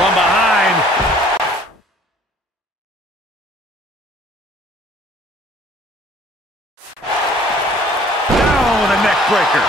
From behind. Down, a neck breaker.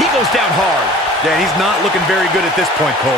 He goes down hard. Yeah, he's not looking very good at this point, Cole.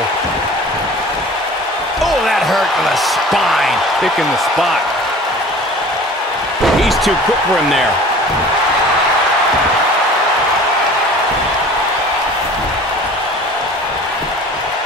Oh, that hurt to the spine. Picking the spot. He's too quick for him there.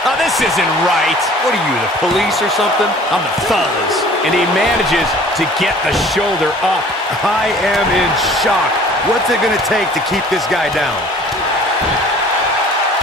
Oh, this isn't right. What are you, the police or something? I'm the fuzz. And he manages to get the shoulder up. I am in shock. What's it going to take to keep this guy down?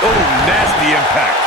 Oh, nasty impact.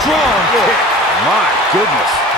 Strong kick. My goodness.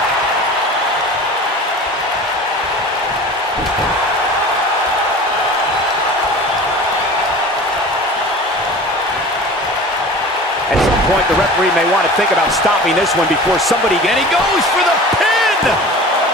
Point, the referee may want to think about stopping this one before somebody... And he goes for the pin!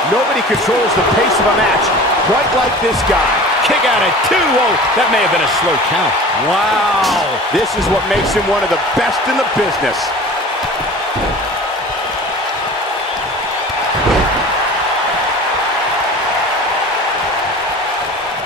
Nobody controls the pace of a match quite like this guy. Kick out at two. Oh, that may have been a slow count. Wow. This is what makes him one of the best in the business.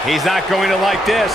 He's not going to like this.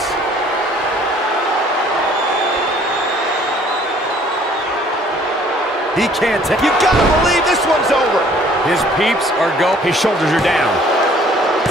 He can't take You gotta believe this one's over. His peeps are go. His shoulders are down.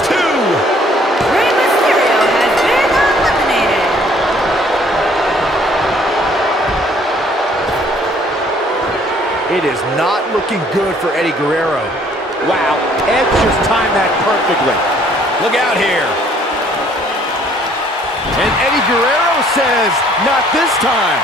Two. Rey Mysterio has been eliminated. It is not looking good for Eddie Guerrero. Wow, Edge just timed that perfectly. Look out here. And Eddie Guerrero says, not this time.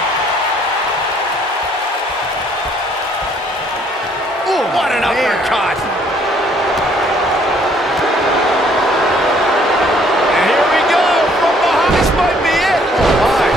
Ooh, what an man. uppercut. And here we go from behind. This might be it. Oh, my.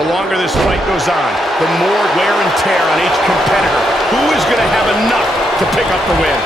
The longer this fight goes on, the more wear and tear on each competitor. Who is going to have enough to pick up the win?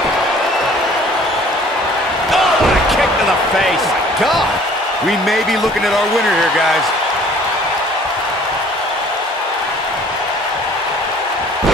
Oh, what a kick to the face. Oh, God. We may be looking at our winner here, guys.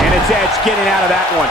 And it's Edge getting out of that one.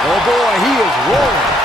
Oh, boy, he is rolling.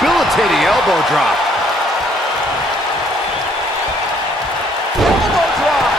Debilitating elbow drop. Elbow drop.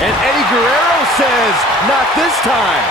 And Eddie Guerrero says, not this time.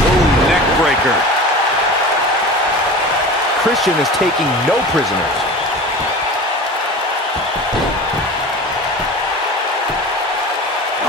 Ooh, neck breaker. Christian is taking no prisoners.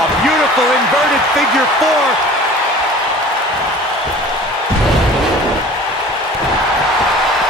A beautiful inverted figure four.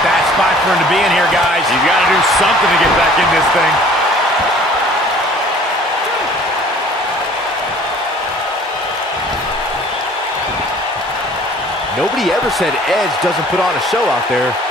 Bad spot for him to be in here, guys. He's got to do something to get back in this thing. Nobody ever said Edge doesn't put on a show out there.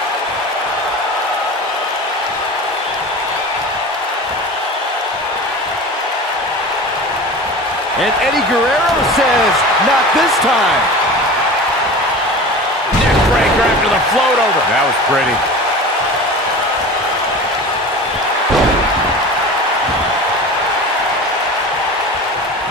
And Eddie Guerrero says, not this time. Neck breaker after the float over. That was pretty.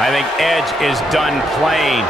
I think Edge is done playing.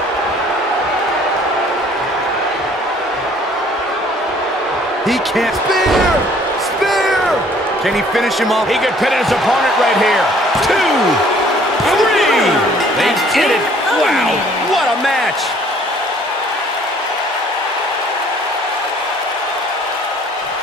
He can't. Spear! Spear! Can he finish him off? He could pin his opponent right here. Two, three. They did it. Wow, what a match.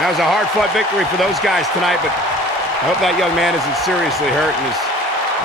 That was a hard-fought victory for those guys tonight, but I hope that young man isn't seriously hurt, and his,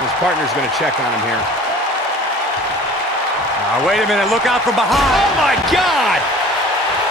his partner's going to check on him here. Now, wait a minute. Look out from behind. Oh, my God!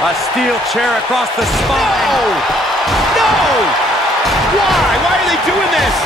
A steel chair across the spine. No! No! Why? Why are they doing this?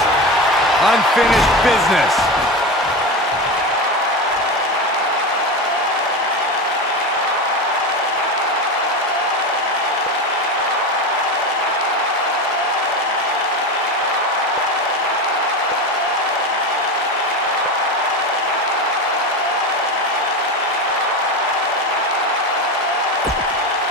Unfinished business.